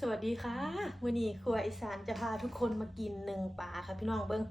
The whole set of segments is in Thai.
สวัสดีค่ะวันนี้ครัวอีสานจะพาทุกคนมากินหนึ่งปลาค่ะพี่น้องเบิ้ง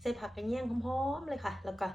ใส่ผักกระเนียงหอมๆเลยค่ะ แล้วก็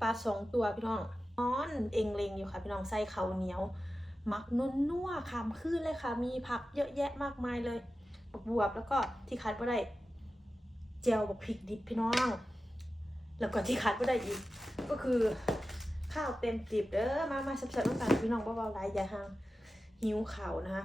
ปลาสองตัวพี่น้องน้อนเองเลงอยู่ค่ะ พี่น้องใส่เขาเหนียวหมักนุ่นนัวคามขึ้นเลยค่ะ มีผักเยอะแยะมากมายเลยบวบแล้วก็ที่ขาดไม่ได้เจียวกับพริกดิบพี่น้อง แล้วก็ที่ขาดไม่ได้อีก ก็คือข้าวเต็มติบเด้อมามาสับๆน้ำตาลพี่น้องเบาๆหลายอย่าห่างหิวเข่านะคะ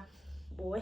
โอ้ย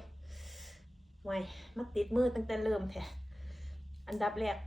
ไว้มาติดมือตั้งแต่เริ่มแท้อันดับแรก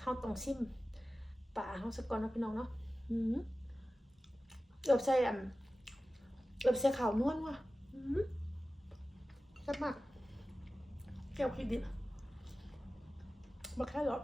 เฮาต้องซิมป่าเฮาสกก่อนนาะพี่น้องเนาะหืมเกือบใส่อันเกือบใส่ขาวนวลว่ะหืมแซ่บมากแก้วคิดดิบักแค่หรอ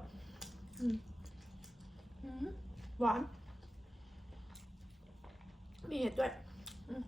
อืมหืมหวาน มีเห็ดด้วยอืม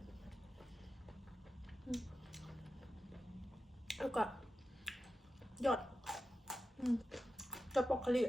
อืมแล้วก็ ยอดอืมกระปอกคลี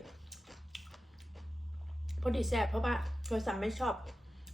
พอดีแซ่บเพราะว่าโทรศัพท์ไม่ชอบ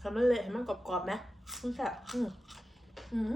ทำมันเละให้มันกรอบๆไหมมันแซ่บอืมอืม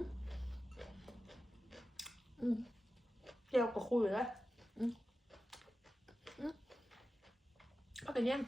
อืมเจียวกับคุยเลยอืมอืมเอากันยัง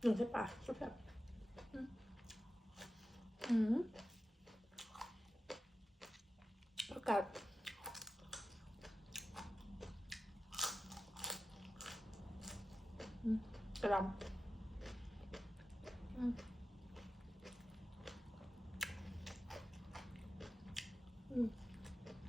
หนึ่งใช่ปะแซ่บๆอืมอืมแล้วก็ กระลำ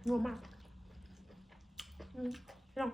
นัวมากลอง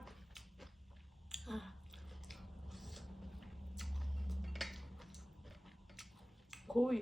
คุย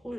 คุย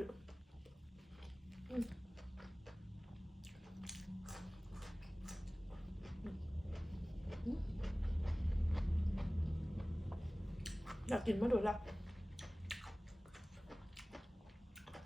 อยากกินมาดูละ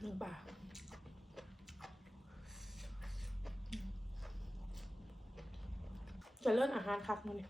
หนึ่งป่าจะเลิ่นอาหารคักมันนี่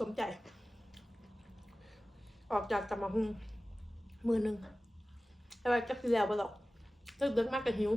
สมใจ ออกจากตำมะฮุงมือหนึ่งแต่ว่าจะคือแล้วไปหรอกตึกดึกมากกับหิว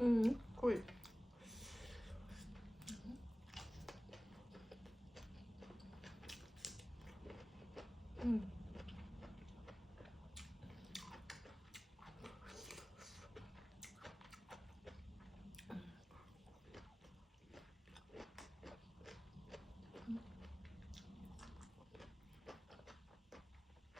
อืมคุย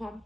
หอม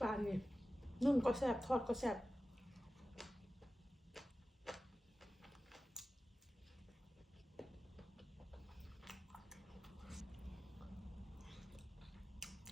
ปลาเนี่ยนึ่งก็แซ่บทอดก็แซ่บ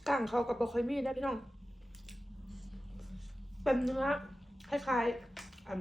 ก้างเขากับบรอกโคลีได้พี่น้องเป็นเนื้อคล้ายๆอัน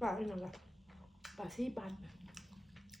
ปลาที่ไหนล่ะปลาซี่ปัน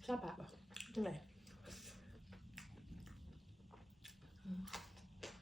ชอบปลาปะจังไร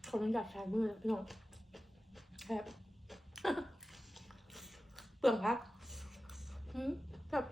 เขาต้องอยากใช้มือนะพี่น้องแอบเปลืองพักอืมแบบ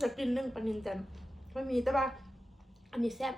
จะกินนึ่งปลานินแต่ไม่มีแต่ว่าอันนี้แซ่บ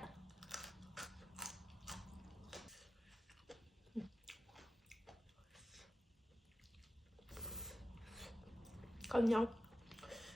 ข้าวเหนียว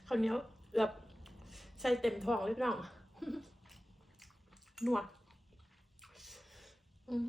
ข้าวเหนียวแบบใส่เต็มท้องเลยพี่น้องนวดอืม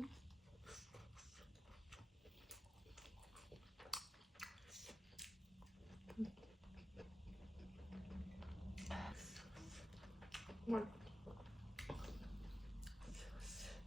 มัน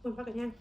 มันพักกันยัง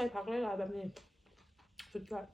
ช่ผักหลายๆแบบนี้ สุดยอด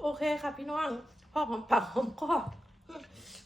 โอเคค่ะพี่น้องพ่อหอมปากหอมคอ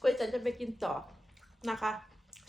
ก๋วยจันจะไปกินต่อนะคะ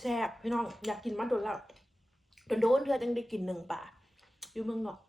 แซ่บพี่น้องอยากกินมาโดนแล้วโดนโดนเธอจังได้กินหนึ่งป่า อยู่เมืองนอก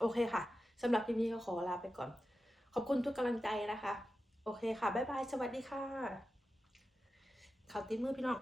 โอเคค่ะสำหรับคลิปนี้ก็ขอลาไปก่อน ขอบคุณทุกกำลังใจนะคะ โอเคค่ะ บ๊ายบาย สวัสดีค่ะข่าวตีมือพี่น้อง